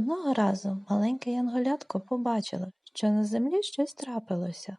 Одного разу маленьке янголятко побачило, що на землі щось трапилося,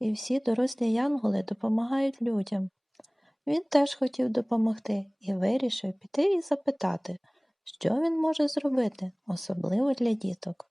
і всі дорослі янголи допомагають людям. Він теж хотів допомогти і вирішив піти і запитати, що він може зробити, особливо для діток.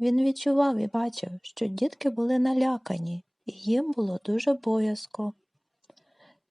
Він відчував і бачив, що дітки були налякані, і їм було дуже боязко.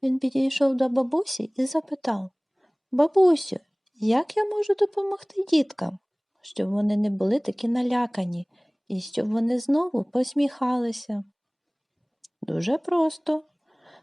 Він підійшов до бабусі і запитав Бабусю, як я можу допомогти діткам, щоб вони не були такі налякані і щоб вони знову посміхалися? Дуже просто.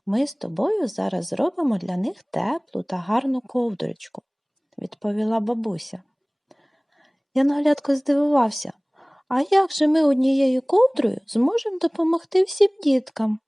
Ми з тобою зараз зробимо для них теплу та гарну ковдрочку, відповіла бабуся. Янголятко здивувався, а як же ми однією ковдрою зможемо допомогти всім діткам?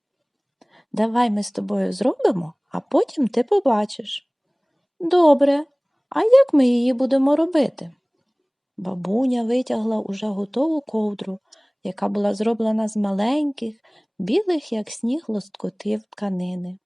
Давай ми з тобою зробимо, а потім ти побачиш. Добре, а як ми її будемо робити? Бабуня витягла уже готову ковдру, яка була зроблена з маленьких, білих, як сніг, лоскутів тканини.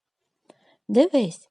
Дивись,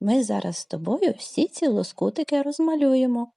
ми зараз з тобою всі ці лоскутики розмалюємо.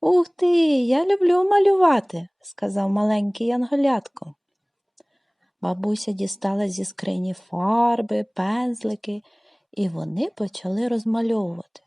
Ух ти, я люблю малювати, сказав маленький янголятко. Бабуся дістала зі скрині фарби, пензлики, і вони почали розмальовувати.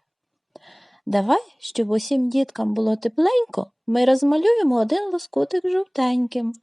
Давай, щоб усім діткам було тепленько, ми розмалюємо один лоскутик жовтеньким.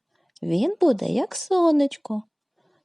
Він буде, як сонечко.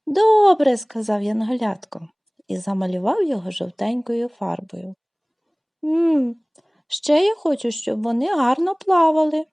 Добре, сказав янголятко і замалював його жовтенькою фарбою. Мм, ще я хочу, щоб вони гарно плавали.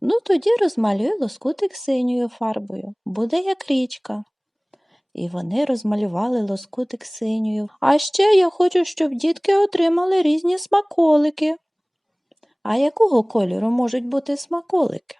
Ну, тоді розмалюй лоскутик синьою фарбою, буде як річка. І вони розмалювали лоскутик синьою. А ще я хочу, щоб дітки отримали різні смаколики. А якого кольору можуть бути смаколики?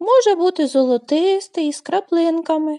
Може бути золотистий з краплинками.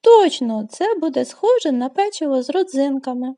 Точно, це буде схоже на печиво з родзинками.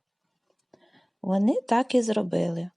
Вони так і зробили.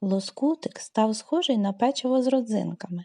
Лоскутик став схожий на печиво з родзинками.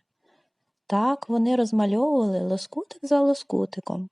Так вони розмальовували лоскутик за лоскутиком,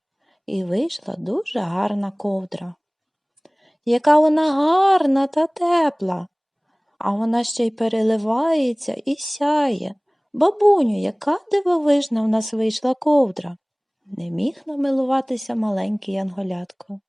і вийшла дуже гарна ковдра. Яка вона гарна та тепла, а вона ще й переливається і сяє. Бабуню, яка дивовижна в нас вийшла ковдра. Не міг намилуватися маленький янголятко.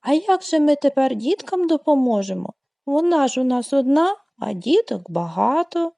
А як же ми тепер діткам допоможемо? Вона ж у нас одна, а діток багато.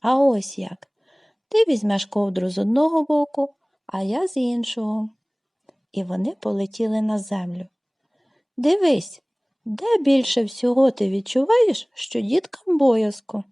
А ось як. Ти візьмеш ковдру з одного боку, а я з іншого. І вони полетіли на землю. Дивись, де більше всього ти відчуваєш, що діткам боязко?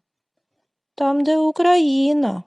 Там, де Україна,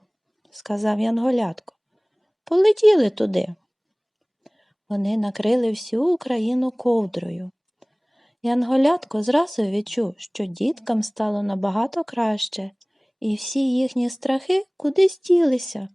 сказав Янголятко. Полетіли туди. Вони накрили всю Україну ковдрою. Янголятко зразу відчув, що діткам стало набагато краще, і всі їхні страхи кудись ділися.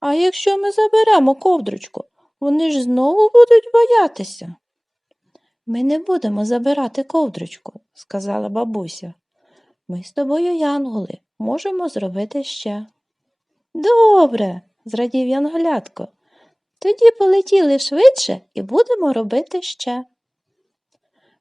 А якщо ми заберемо ковдрочку, вони ж знову будуть боятися. Ми не будемо забирати ковдрочку, сказала бабуся. Ми з тобою, янголи, можемо зробити ще. Добре, зрадів янголятко. Тоді полетіли швидше і будемо робити ще.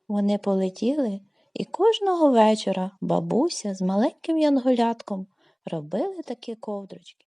Вони полетіли, і кожного вечора бабуся з маленьким янголятком робили такі ковдрочки.